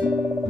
You